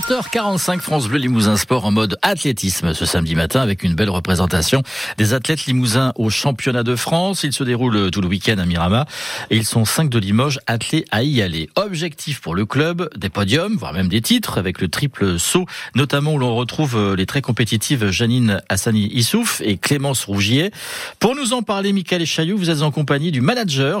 7h45 France Bleu Limousin Sport en mode athlétisme ce samedi matin avec une belle représentation des athlètes limousins au championnat de France. Il se déroule tout le week-end à Mirama et ils sont cinq de Limoges attelés à y aller. Objectif pour le club, des podiums, voire même des titres avec le triple saut, notamment où l'on retrouve les très compétitives Janine Hassani Issouf et Clémence Rougier. Pour nous en parler, Michael Chailloux, vous êtes en compagnie du manager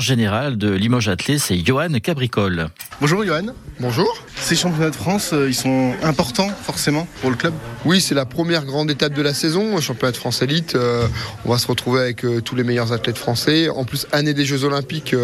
général de Limoges Athlé, c'est Johan Cabricole. Bonjour Johan. Bonjour. Ces championnats de France, euh, ils sont importants forcément pour le club? Oui, c'est la première grande étape de la saison. Championnat de France élite, euh, on va se retrouver avec euh, tous les meilleurs athlètes français. En plus, année des Jeux Olympiques,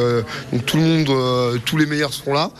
donc tout le monde, tous les meilleurs seront là.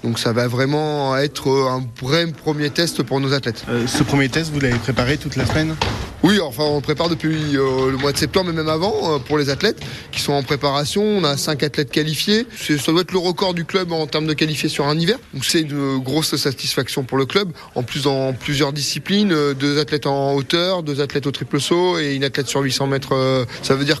Donc ça va vraiment être un vrai premier test pour nos athlètes. ce premier test, vous l'avez préparé toute la semaine? Oui, enfin on prépare depuis le mois de septembre, mais même avant, pour les athlètes qui sont en préparation. On a cinq athlètes qualifiés. Ça doit être le record du club en termes de qualifiés sur un hiver. Donc c'est une grosse satisfaction pour le club. En plus, dans plusieurs disciplines, euh, deux athlètes en hauteur, deux athlètes au triple saut et une athlète sur 800 mètres. Euh, ça veut dire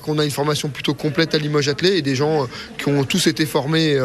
qu'on a une formation plutôt complète à Limoges Athlé et des gens euh, qui ont tous été formés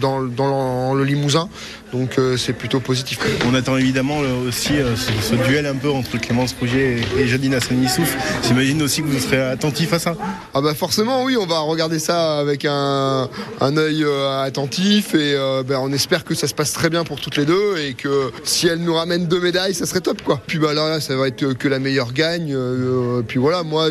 dans, le Limousin. Donc c'est plutôt positif. On attend évidemment aussi ce, duel un peu entre Clémence Rougier et Jadine Hassani Souf. J'imagine aussi que vous serez attentif à ça. Ah bah forcément oui, on va regarder ça avec un, un œil attentif et ben, on espère que ça se passe très bien pour toutes les deux et que si elle nous ramène deux médailles, ça serait top quoi. Puis bah là, ça va être que la meilleure gagne. Euh, puis voilà, moi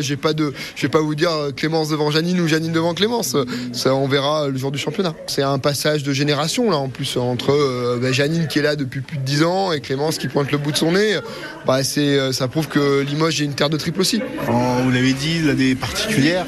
j'ai pas de, je vais pas vous dire Clémence devant Janine ou Janine devant Clémence. Ça, on verra le jour du championnat. C'est un passage de génération là en plus entre euh, bah, Janine qui est là depuis plus de 10 ans et Clémence qui pointe le bout de son nez. Bah c'est, euh, ça prouve que Limoges est une terre de triple aussi. vous l'avez dit, là des particulières,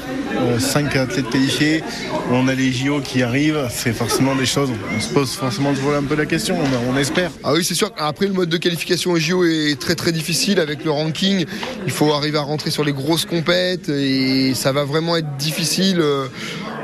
5 athlètes qualifiés, on a les JO qui arrivent, c'est forcément des choses. On se pose forcément toujours un peu la question, on, on espère. Ah oui, c'est sûr. Après, le mode de qualification au JO est très très difficile avec le ranking. Il faut arriver à rentrer sur les grosses compètes et ça va vraiment être difficile.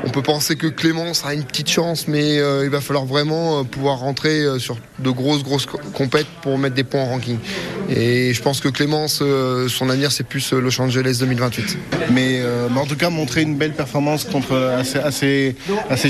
On peut penser que Clémence a une petite chance, mais euh, il va falloir vraiment euh, pouvoir rentrer euh, sur de grosses, grosses compètes pour mettre des points en ranking. Et je pense que Clémence, son avenir, c'est plus Los Angeles 2028. Mais, en tout cas, montrer une belle performance contre à ces,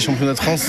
championnats de France,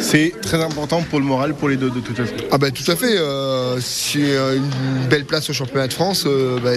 c'est très important pour le moral pour les deux de toute façon. Ah ben tout à fait. si une belle place au championnat de France, bah,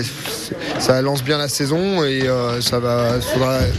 ça lance bien la saison et ça va,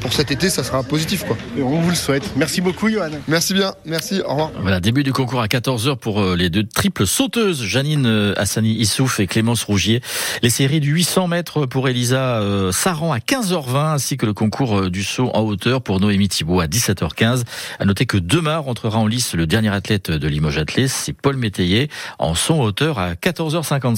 pour cet été, ça sera positif. Quoi on vous le souhaite. Merci beaucoup, Johan. Merci bien. Merci. Au revoir. Voilà, début du concours à 14h pour euh, les deux triples sauteuses, Janine euh, Hassani Issouf et Clémence Rougier. Les séries du 800 mètres pour Elisa euh, Saran à 15h20, ainsi que le concours du saut en hauteur pour Noémie Thibault à 17h15. À noter que demain rentrera en lice le dernier athlète de Limoges Athlé, c'est Paul Métayer, en en hauteur à 14h55.